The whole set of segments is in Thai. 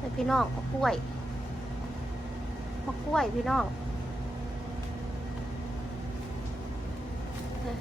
แล้พี่น้องมะกล้วยมะกล้วยพี่น้องนะ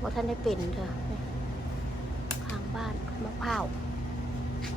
บ่ท่านได้เป็นเถอะข้างบ้านมะพร้าว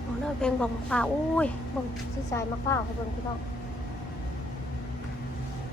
โอ้เลิกเพลงบอกมะพร้าวอุ้ยบิ่งซื้อใจมะพร้าวให้เบิ่งพี่น้อง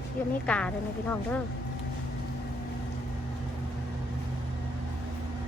ที่อเมริกาเด้อนะพี่น้องเด้อ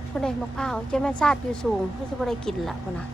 คนใดมะพร้าวเจ้าแม่ซาดอยู่สูงเพื่อจะบ่ได้กินละคนนะ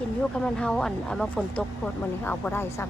กินอยู่กับมันเฮาอันเอามาฝนตกโคตรมันเอาบ่ได้ซ้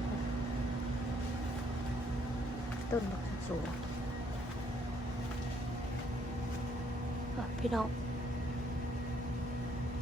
ำต้นบักสูงพี่น้อง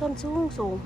ต้นสูงสูง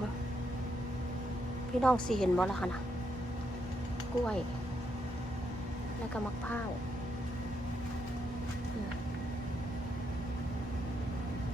พี่น้องสิเห็นบ่ล่ะคะนะกล้วย แล้วก็มะพร้าว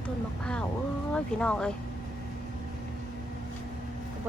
ต้นมะพร้าวเอ้ยพี่น้องเอ้ย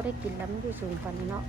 ได้กินแล้วมันอยู่สูงปันนี้เนาะ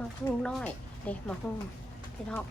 มาหุ้งน้อย เด็มาหุ้งพี่น้อง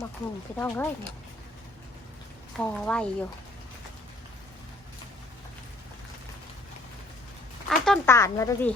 มาหุ้งพี่น้องเอ้ยนี่พอไหวอยู่ไอ้ต้นตาลมาดูดิ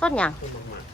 ต้นหยังต้นหมากหมาก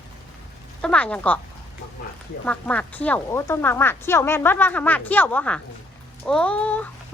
ต้นหมากหยังเกาะหมากหมากเขี้ยวหมากหมากเขี้ยวโอ้ต้นหมากหมากเขี้ยวแม่นเบิดว่าหาหมากเขี้ยวบ่หะอืมโอ้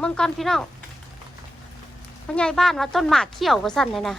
มึงก่อนพี่น้องพ่อใหญ่บ้านว่าต้นหมากเขี้ยวว่าสั่นเลยนะ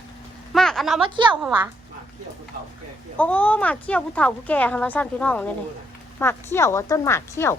หมากอันเอามาเขี้ยวเหรอวะหมากเขี้ยวภูเขาแก่เขี้ยวโอ้หมากเขี้ยวผู้เฒ่าผู้แก่ทำมาสั้นพี่น้องเลยนี่หมากเขี้ยวอะต้นหมากเขี้ยว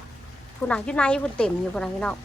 ผู้นาอยู่ในผู้เต็มอยู่ผู้นาพี่น้อง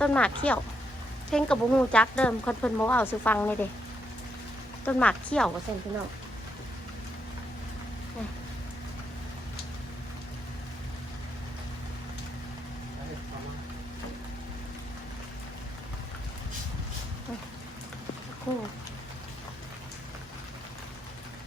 ต้นหมากเขี้ยวเพลงกับบุงูจักเดิมคนเพิ่นบอกเอาสือฟังเลยเด้ต้นหมากเขี้ยวว่าสั้นพี่น้อง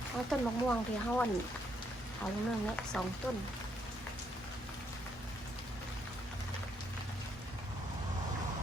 เอาต้นมะม่วงที่เฮาอันเอาเรื่องนี้สองต้น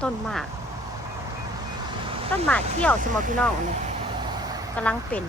ต้นหมาก ต้นหมากเขี้ยวสมอพี่น้องเนี่ยกำลังเป็น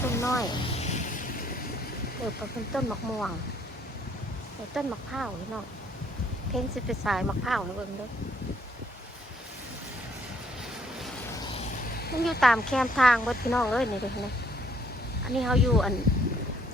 ต้นน้อยเออเป็นต้นมะม่วง ต่ต้นมะพร้าวพี่น้องเพ้นสิไปสายมะพร้าวนะเบิ่งเด้อมันอยู่ตามแคมทางบดพี่น้องเอ้ยนี่เด้อนะอันนี้เขาอยู่อัน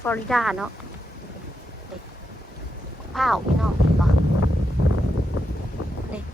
ฟลอริดาเนาะเด็กข้าวพี่น้องเห็นปะเด็ก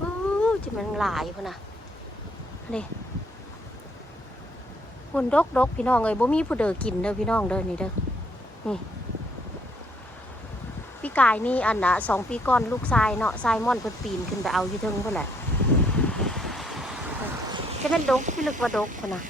อู้จะมันหลายพุ่นนะเด็กหุ่นดกดกพี่น้องเอ้ยบ่มีผู้เดินกินเด้อพี่น้องเด้อนี่เด้อนี่ พี่กายนี่อันน่ะสองปีก่อนลูกชายเนาะชายม่อนเพิ่นปีนขึ้นไปเอาอยู่เทึงเพิ่นแหละจะเป็นดกพี่ลึกว่าดกพุ่นนะ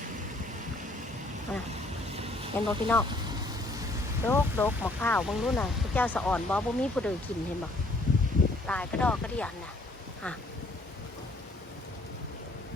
เห็นบ่พี่น้องดกดกมะพร้าวบางนู้นน่ะพระเจ้าสะอ่อนบ่บ่มีผู้เดินกินเห็นบ่ลายกระดอกกระเดียนน่ะฮะ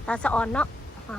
ตาสะอ่อนเนาะฮะ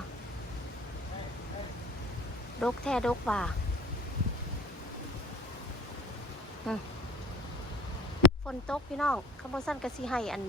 ดกแท้ดกว่าอืม ฝนตกพี่น้องขบวนสั้นกระสิให้อัน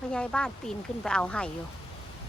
พยายบ้านปีนขึ้นไปเอาไห้อยู่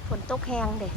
ฝนตกแห้งเด็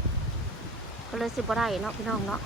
ก็เลยสิบ่ไรเนาะพี่น้องเนาะ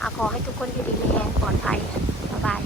อาขอให้ทุกคนอยู่ดีมีแรงปลอดภัยบ๊ายบาย